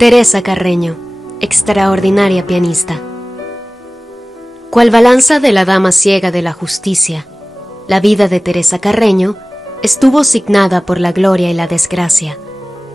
Teresa Carreño, extraordinaria pianista. Cual balanza de la dama ciega de la justicia, la vida de Teresa Carreño estuvo signada por la gloria y la desgracia,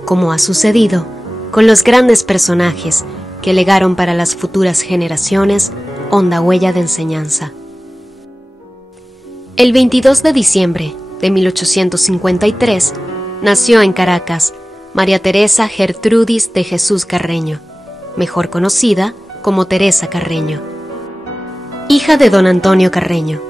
como ha sucedido con los grandes personajes que legaron para las futuras generaciones honda huella de enseñanza. El 22 de diciembre de 1853 nació en Caracas María Teresa Gertrudis de Jesús Carreño, mejor conocida como Teresa Carreño. Hija de don Antonio Carreño,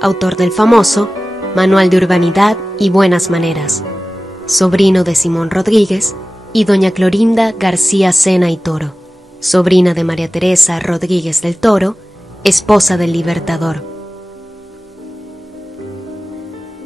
autor del famoso Manual de Urbanidad y Buenas Maneras, sobrino de Simón Rodríguez y doña Clorinda García Sena y Toro, sobrina de María Teresa Rodríguez del Toro, esposa del Libertador.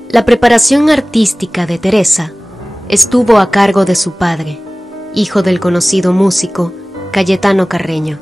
La preparación artística de Teresa estuvo a cargo de su padre, hijo del conocido músico Cayetano Carreño,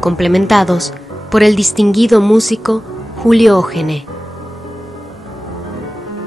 complementados por el distinguido músico Julio Ogené.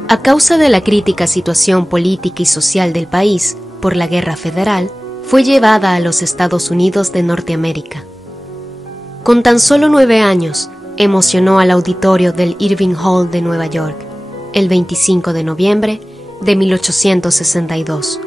A causa de la crítica situación política y social del país por la guerra federal, fue llevada a los Estados Unidos de Norteamérica. Con tan solo nueve años, emocionó al auditorio del Irving Hall de Nueva York el 25 de noviembre de 1862.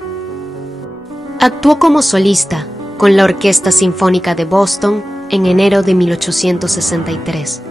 Actuó como solista con la Orquesta Sinfónica de Boston en enero de 1863.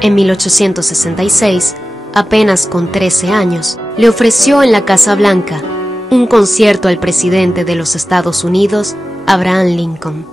En 1866, apenas con 13 años, le ofreció en la Casa Blanca un concierto al presidente de los Estados Unidos, Abraham Lincoln.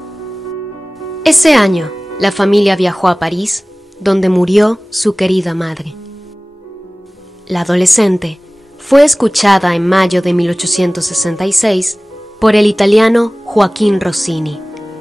Ese año, la familia viajó a París, donde murió su querida madre. La adolescente fue escuchada en mayo de 1866 por el italiano Joaquín Rossini,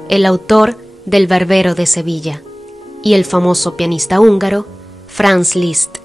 el autor del Barbero de Sevilla, y el famoso pianista húngaro Franz Liszt,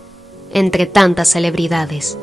entre tantas celebridades.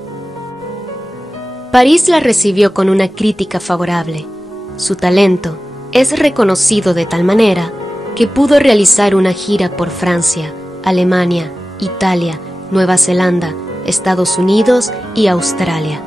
París la recibió con una crítica favorable. Su talento es reconocido de tal manera que pudo realizar una gira por Francia, Alemania, Italia, Nueva Zelanda, Estados Unidos y Australia.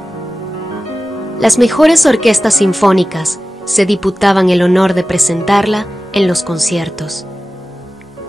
Las mejores orquestas sinfónicas se diputaban el honor de presentarla en los conciertos.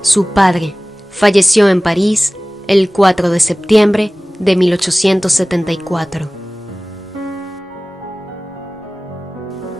Su padre falleció en París el 4 de septiembre de 1874.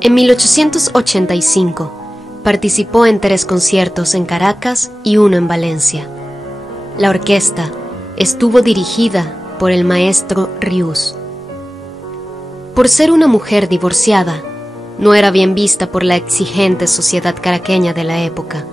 En 1885 participó en tres conciertos en Caracas y uno en Valencia. La orquesta estuvo dirigida por el maestro Rius. Por ser una mujer divorciada, no era bien vista por la exigente sociedad caraqueña de la época,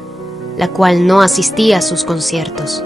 la cual no asistía a sus conciertos.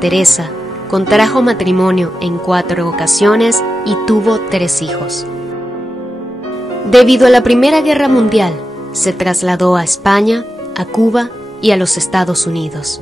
Teresa contrajo matrimonio en cuatro ocasiones y tuvo tres hijos. Debido a la Primera Guerra Mundial, se trasladó a España, a Cuba y a los Estados Unidos.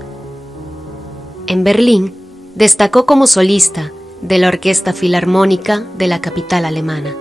En Berlín, destacó como solista de la Orquesta Filarmónica de la capital alemana.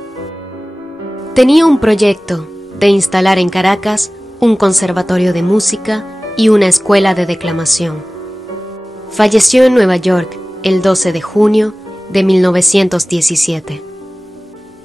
Tenía un proyecto de instalar en Caracas un conservatorio de música y una escuela de declamación. Falleció en Nueva York el 12 de junio de 1917.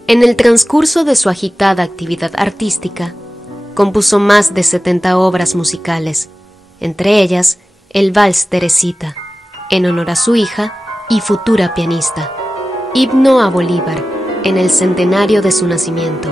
En el transcurso de su agitada actividad artística, compuso más de 70 obras musicales, entre ellas el Vals Teresita, en honor a su hija y futura pianista. Himno a Bolívar en el centenario de su nacimiento.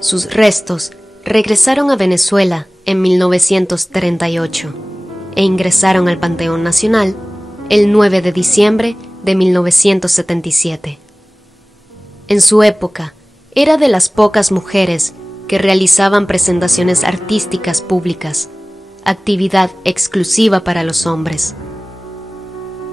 Sus restos regresaron a Venezuela en 1938 e ingresaron al Panteón Nacional el 9 de diciembre de 1977. En su época, era de las pocas mujeres que realizaban presentaciones artísticas públicas, actividad exclusiva para los hombres.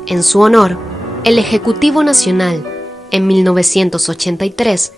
En su honor, el Ejecutivo Nacional, en 1983,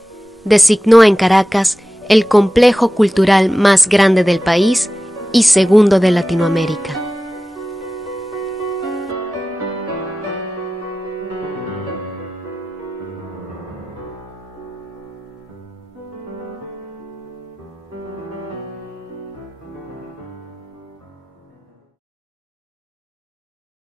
designó en Caracas el complejo cultural más grande del país y segundo de Latinoamérica.